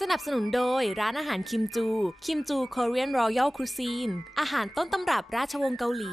สนับสนุนโดยร้านอาหารคิมจู คิมจูคอเรียนรอยัลครูซีน อาหารต้นตำรับราชวงศ์เกาหลี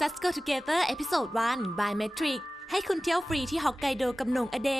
Just Go Together เอพิโซด1 by Metric ให้คุณเที่ยวฟรีที่ฮอกไกโดกับนงอเด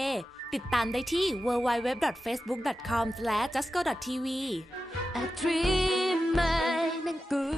ติดตามได้ที่ www.facebook.com/justgo.tv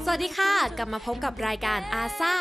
สวัสดีค่ะ กลับมาพบกับรายการอาซา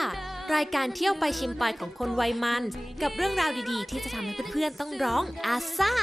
รายการเที่ยวไปชิมไปของคนวัยมัน กับเรื่องราวดีๆ ที่จะทำให้เพื่อนๆต้องร้องอาซ่า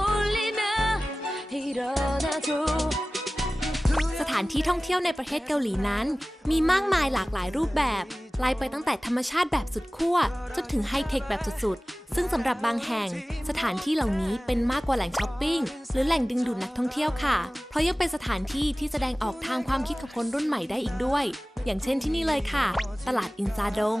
สถานที่ท่องเที่ยวในประเทศเกาหลีนั้น มีมากมายหลากหลายรูปแบบไล่ไปตั้งแต่ธรรมชาติแบบสุดขั้วจนถึงไฮเทคแบบสุดๆ ซึ่งสำหรับบางแห่ง สถานที่เหล่านี้เป็นมากกว่าแหล่งช้อปปิ้ง หรือแหล่งดึงดูดนักท่องเที่ยวค่ะ เพราะยังเป็นสถานที่ที่แสดงออกทางความคิดของคนรุ่นใหม่ได้อีกด้วย อย่างเช่นที่นี่เลยค่ะ ตลาดอินซาดง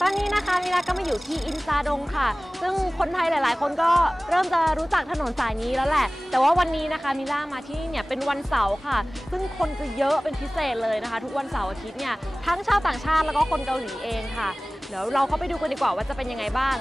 ตอนนี้นะคะลีลาก็มาอยู่ที่อินซาดงค่ะ ซึ่งคนไทยหลาย ๆ คนก็เริ่มจะรู้จักถนนสายนี้แล้วแหละ แต่ว่าวันนี้นะคะมิล่ามาที่นี่เนี่ยเป็นวันเสาร์ค่ะ ซึ่งคนจะเยอะเป็นพิเศษเลยนะคะ ทุกวันเสาร์อาทิตย์เนี่ยทั้งชาวต่างชาติแล้วก็คนเกาหลีเองค่ะ เดี๋ยวเราเข้าไปดูกันดีกว่าว่าจะเป็นยังไงบ้าง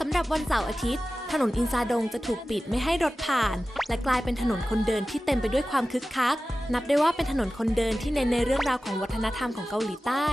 สำหรับวันเสาร์อาทิตย์ ถนนอินซาดงจะถูกปิดไม่ให้รถผ่าน และกลายเป็นถนนคนเดินที่เต็มไปด้วยความคึกคัก นับได้ว่าเป็นถนนคนเดินที่เน้นในเรื่องราวของวัฒนธรรมของเกาหลีใต้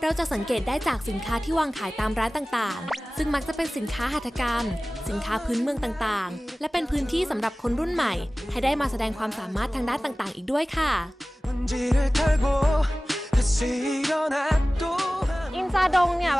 เราจะสังเกตได้จากสินค้าที่วางขายตามร้านต่างๆ ซึ่งมักจะเป็นสินค้าหัตถกรรม สินค้าพื้นเมืองต่างๆ และเป็นพื้นที่สำหรับคนรุ่นใหม่ ให้ได้มาแสดงความสามารถทางด้านต่างๆ อีกด้วยค่ะ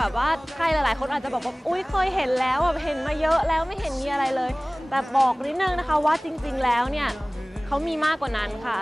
แบบว่าใครหลาย ๆ คนอาจจะบอกว่าอุ้ยเคยเห็นแล้วแบบเห็นมาเยอะแล้วไม่เห็นมีอะไรเลย แต่บอกนิดนึงนะคะว่าจริง ๆ แล้วเนี่ยเขามีมากกว่านั้นค่ะ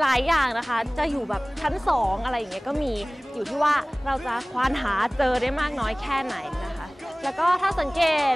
หลาย ๆ อย่างนะคะ จะอยู่แบบชั้น 2 อะไรอย่างเงี้ยก็มีอยู่ที่ว่าเราจะควานหาเจอได้มากน้อยแค่ไหนนะคะ แล้วก็ถ้าสังเกต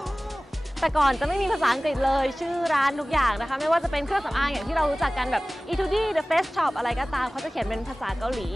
แต่ก่อนจะไม่มีภาษาอังกฤษเลยชื่อร้านทุกอย่างนะคะ ไม่ว่าจะเป็นเครื่องสำอางอย่างที่เรารู้จักกันแบบ e t u d y The Face Shop อะไรก็ตามเขาจะเขียนเป็นภาษาเกาหลี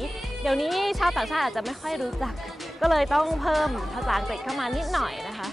เดี๋ยวนี้ชาวต่างชาติอาจจะไม่ค่อยรู้จัก ก็เลยต้องเพิ่มภาษาอังกฤษเข้ามานิดหน่อยนะคะ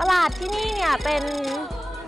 ตลาดที่นี่เนี่ยเป็น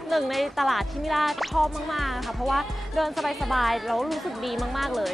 หนึ่งในตลาดที่มิราชอบมากๆค่ะเพราะว่าเดินสบายๆแล้วรู้สึกดีมากๆเลย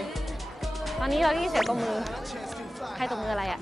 ตอนนี้เราได้เสียตรงมือ ใครตรงมืออะไรอะ่ะ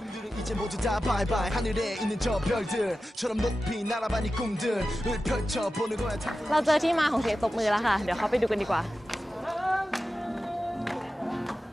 이제 모두 다 바이바이 하늘에 있는 저 별들처럼 높이 날아봐 네 꿈들을 펼쳐 보는 거야 다 เราเจอที่มาของเสียงตบมือแล้วค่ะ เดี๋ยวเขาไปดูกันดีกว่า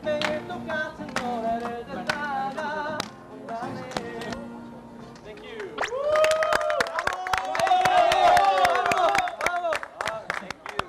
매일 똑같은 노래를 듣다가 나네 Thank you Thank you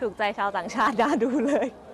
ถูกใจชาวต่างชาติน่าดูเลย ช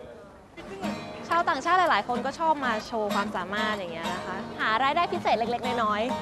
าวต่างชาติหลาย ๆ คนก็ชอบมาโชว์ความสามารถอย่างเงี้ยนะคะ หารายได้พิเศษเล็ก ๆ น้อยๆ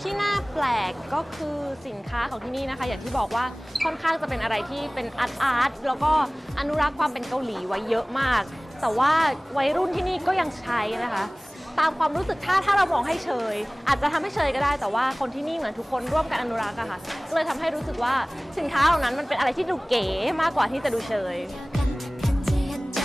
ที่น่าแปลกก็คือสินค้าของที่นี่นะคะ อย่างที่บอกว่าค่อนข้างจะเป็นอะไรที่เป็นอาร์ตอาร์ตแล้วก็อนุรักษ์ความเป็นเกาหลีไว้เยอะมาก แต่ว่าวัยรุ่นที่นี่ก็ยังใช้นะคะ ตามความรู้สึกถ้าถ้าเรามองให้เชย อาจจะทำให้เชยก็ได้แต่ว่าคนที่นี่เหมือนทุกคนร่วมกันอนุรักษ์อะค่ะก็เลยทำให้รู้สึกว่าสินค้าเหล่านั้นมันเป็นอะไรที่ดูเก๋มากกว่าที่จะดูเชย 편지 한 장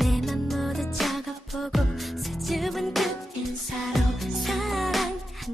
내 맘 모두 적어보고 수줍은 끝인사로 사랑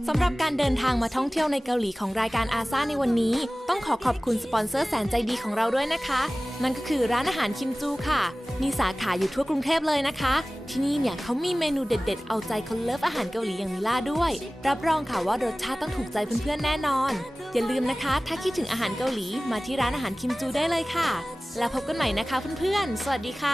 สำหรับการเดินทางมาท่องเที่ยวในเกาหลีของรายการอาซาในวันนี้ ต้องขอขอบคุณสปอนเซอร์แสนใจดีของเราด้วยนะคะ นั่นก็คือร้านอาหารคิมจูค่ะ มีสาขาอยู่ทั่วกรุงเทพเลยนะคะ ที่นี่เนี่ยเขามีเมนูเด็ดๆ เอาใจคนเลิฟอาหารเกาหลีอย่างมิล่าด้วย รับรองค่ะว่ารสชาติต้องถูกใจเพื่อนๆแน่นอน อย่าลืมนะคะ ถ้าคิดถึงอาหารเกาหลีมาที่ร้านอาหารคิมจูได้เลยค่ะ แล้วพบกันใหม่นะคะเพื่อนๆ สวัสดีค่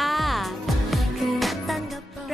ะ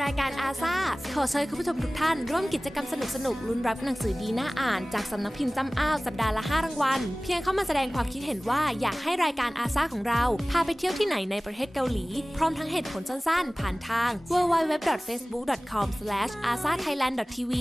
รายการอาซาขอเชิญคุณผู้ชมทุกท่าน ร่วมกิจกรรมสนุกๆลุ้นรับหนังสือดีน่าอ่าน จากสำนักพิมพ์จำอ้าวสัปดาห์ละ 5 รางวัล เพียงเข้ามาแสดงความคิดเห็นว่าอยากให้รายการอาซาของเรา พาไปเที่ยวที่ไหนในประเทศเกาหลี พร้อมทั้งเหตุผลสั้นๆ ผ่านทาง www.facebook.com/asathailand.tv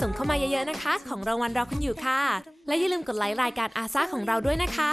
ส่งเข้ามาเยอะๆนะคะ ของรางวัลรอคุณอยู่ค่ะ และอย่าลืมกดไลค์รายการอาซาของเราด้วยนะคะ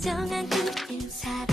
다정한 그 인사